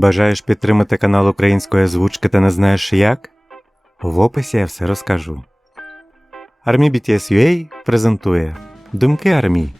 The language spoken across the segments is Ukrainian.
Бажаєш підтримати канал української озвучки та не знаєш як? В описі я все розкажу. Армі BTS UA презентує Думки армії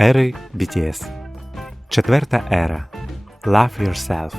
Ери BTS. Четверта ера Love Yourself.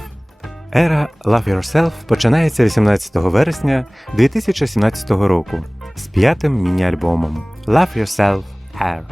Ера Love Yourself починається 18 вересня 2017 року з п'ятим міні-альбомом Love Yourself Her.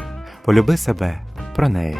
Полюби себе про неї.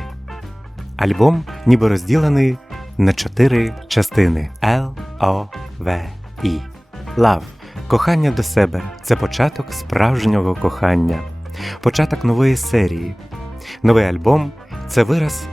Альбом ніби розділений на чотири частини L, O, V, I. Love. Кохання до себе це початок справжнього кохання, початок нової серії. Новий альбом це вираз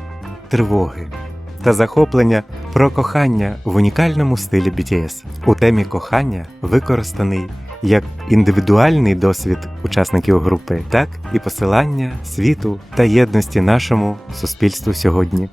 тривоги та захоплення про кохання в унікальному стилі BTS. У темі кохання використаний як індивідуальний досвід учасників групи, так і посилання світу та єдності нашому суспільству сьогодні.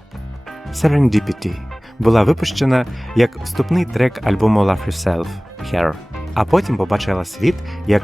Serendipity була випущена як вступний трек альбому Love Yourself Here, а потім побачила світ як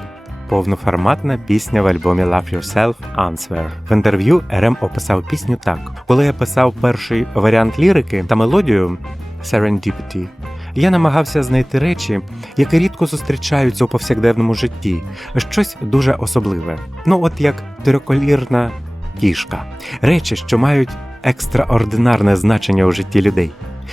повноформатна пісня в альбомі Love Yourself Answer. В інтерв'ю РМ описав пісню так: коли я писав перший варіант лірики та мелодію Serendipity, я намагався знайти речі, які рідко зустрічаються у повсякденному житті, щось дуже особливе. Ну, от як триколірна кішка, речі, що мають екстраординарне значення у житті людей.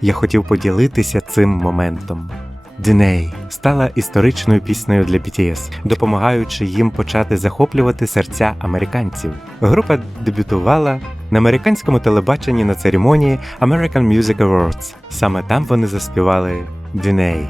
Я хотів поділитися цим моментом. Діней стала історичною піснею для BTS, допомагаючи їм почати захоплювати серця американців. Група дебютувала на американському телебаченні на церемонії American Music Awards. Саме там вони заспівали Діней.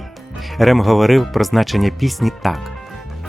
Рем говорив про значення пісні так.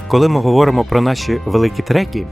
Коли ми говоримо про наші великі треки,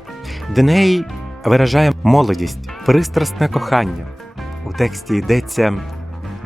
Діней виражає молодість, пристрасне кохання. У тексті йдеться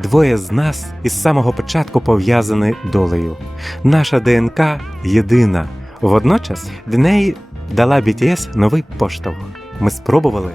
двоє з нас із самого початку пов'язані долею. Наша ДНК єдина. Водночас Діней дала BTS новий поштовх. Ми спробували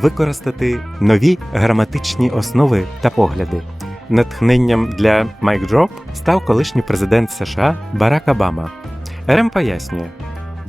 використати нові граматичні основи та погляди. Натхненням для Майк Дроп став колишній президент США Барак Обама. РМ пояснює,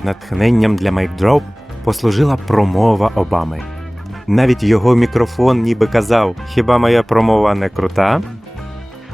натхненням для Майк Дроп послужила промова Обами. Навіть його мікрофон ніби казав: Хіба моя промова не крута?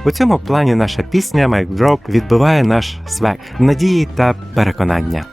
У цьому плані наша пісня Mic Drop відбиває наш свек надії та переконання.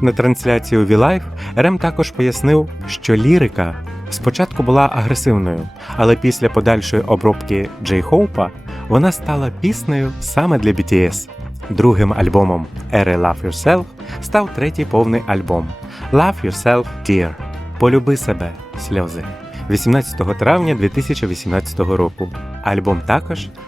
На трансляції V-Live Рем також пояснив, що лірика спочатку була агресивною, але після подальшої обробки Джей Хоупа вона стала піснею саме для BTS. Другим альбомом ери Love Yourself став третій повний альбом Love Yourself Dear. Полюби себе сльози 18 травня 2018 року. Альбом також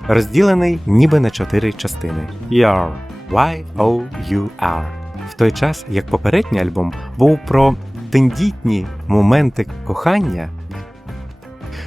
розділений ніби на чотири частини: YOUR Y-O-U-R. В той час як попередній альбом був про тендітні моменти кохання,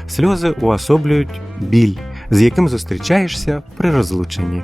сльози уособлюють біль, з яким зустрічаєшся при розлученні.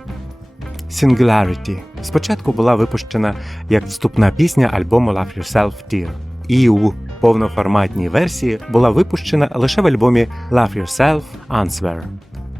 Singularity спочатку була випущена як вступна пісня альбому Love Yourself Dear. І у повноформатній версії була випущена лише в альбомі Love Yourself Answer.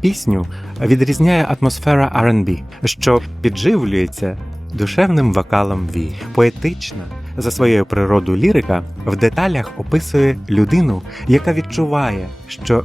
Пісню відрізняє атмосфера R&B, що підживлюється душевним вокалом Ві. Поетична за своєю природою лірика в деталях описує людину, яка відчуває, що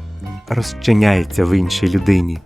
розчиняється в іншій людині.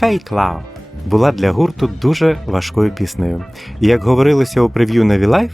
Fake Love була для гурту дуже важкою піснею. І як говорилося у прев'ю на V-Live,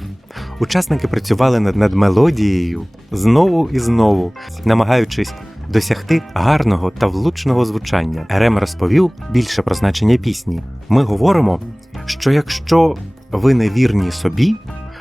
учасники працювали над, над мелодією знову і знову, намагаючись досягти гарного та влучного звучання. Рем розповів більше про значення пісні. Ми говоримо, що якщо ви не вірні собі,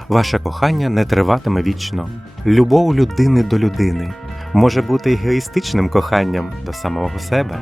ваше кохання не триватиме вічно. Любов людини до людини може бути егоїстичним коханням до самого себе.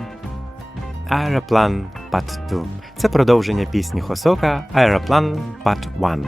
Aeroplan Part 2 це продовження пісні Хосока Aeroplan Part 1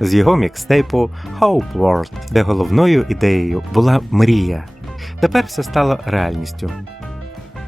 з його мікстейпу Hope World, де головною ідеєю була мрія. Тепер все стало реальністю.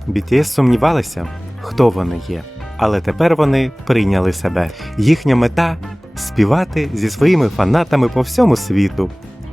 BTS сумнівалися, хто вони є, але тепер вони прийняли себе. Їхня мета співати зі своїми фанатами по всьому світу,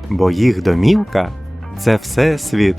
бо їх домівка це все світ.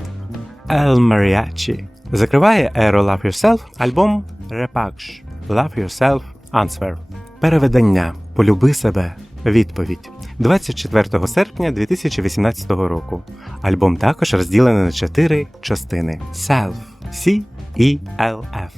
El Mariachi закриває Aero Love Yourself альбом Repackage Love Yourself Answer. Переведення Полюби себе. Відповідь 24 серпня 2018 року. Альбом також розділений на чотири частини: Self C E L F.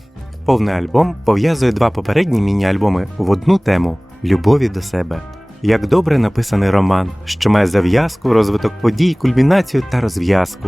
Повний альбом пов'язує два попередні міні-альбоми в одну тему любові до себе. Як добре написаний роман, що має зав'язку, розвиток подій, кульмінацію та розв'язку.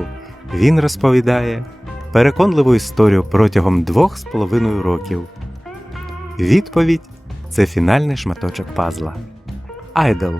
Він розповідає переконливу історію протягом двох з половиною років. Відповідь це фінальний шматочок пазла. Айдол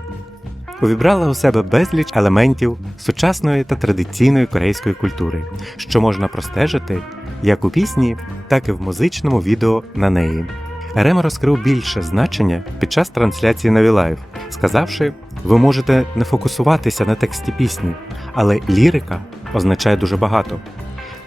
увібрала у себе безліч елементів сучасної та традиційної корейської культури, що можна простежити як у пісні, так і в музичному відео на неї. Рем розкрив більше значення під час трансляції на Вілайв, сказавши, ви можете не фокусуватися на тексті пісні, але лірика означає дуже багато.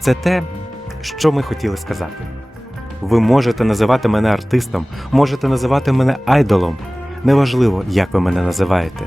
Це те, що ми хотіли сказати. Ви можете називати мене артистом, можете називати мене айдолом. Неважливо, як ви мене називаєте.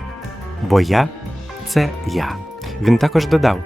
Бо я це я. Він також додав: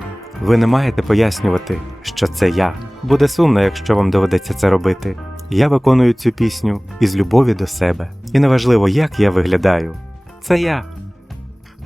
ви не маєте пояснювати, що це я. Буде сумно, якщо вам доведеться це робити. Я виконую цю пісню із любові до себе. І неважливо, як я виглядаю. Це я.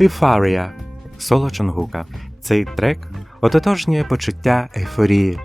Euphoria Соло Чонгука. Цей трек ототожнює почуття ейфорії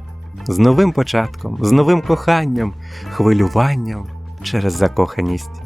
з новим початком, з новим коханням, хвилюванням через закоханість.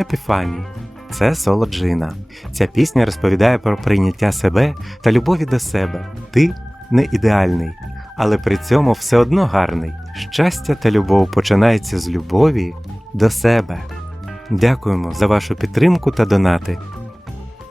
Епіфані це соло Джина. Ця пісня розповідає про прийняття себе та любові до себе. Ти не ідеальний, але при цьому все одно гарний. Щастя та любов починається з любові до себе. Дякуємо за вашу підтримку та донати.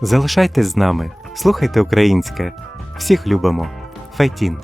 Залишайтесь з нами, слухайте українське. Всіх любимо. Файтін!